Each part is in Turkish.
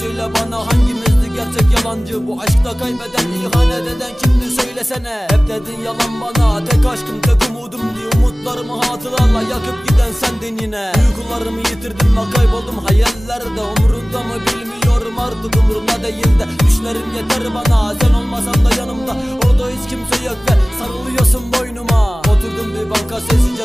söyle bana hangimizdi gerçek yalancı? Bu aşkta kaybeden ihanet eden kimdi söylesene. Hep dedin yalan bana tek aşkım tek umudum diye Umutlarımı hatıralarla yakıp giden sendin yine. Duygularımı yitirdim ve kayboldum hayallerde. Umurunda mı bilmiyorum artık umurumda değil de. Düşlerim yeter bana sen olmasan da yanımda. Orada hiç kimse yok ve sarılıyorsun boynuma Oturdum bir banka sessizce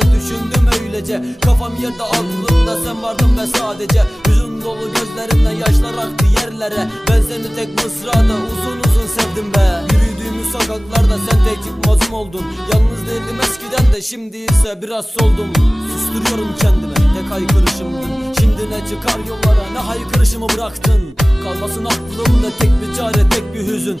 düşündüm öylece. Kafam yerde aklımda sen vardın ve sadece. Hüzün dolu gözlerimden yaşlar aktı yerlere. Ben seni tek mısrada uzun uzun sevdim be. Yürüdüğümüz sokaklarda sen tek çıkmazım oldun. Yalnız değildim eskiden de şimdi ise biraz soldum. Susturuyorum kendime tek haykırışımdın Şimdi ne çıkar yollara ne haykırışımı bıraktın? Kalmasın aklımda tek bir çare hüzün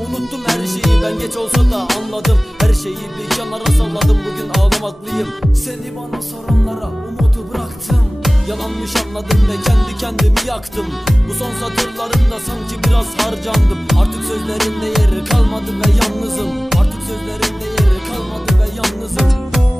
Unuttum her şeyi ben geç olsa da anladım. Her şeyi bir kenara salladım bugün ağlamaklıyım. Seni bana soranlara umudu bıraktım. Yalanmış anladım ve kendi kendimi yaktım. Bu son satırlarımda sanki biraz harcandım. Artık sözlerinde yeri kalmadı ve yalnızım. Artık sözlerinde yeri kalmadı ve yalnızım.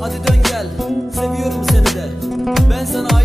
Hadi dön gel seviyorum seni de. Ben sana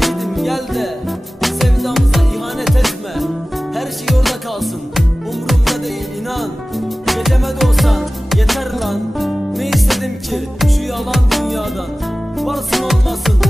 şu yalan dünyadan. Varsın olmasın.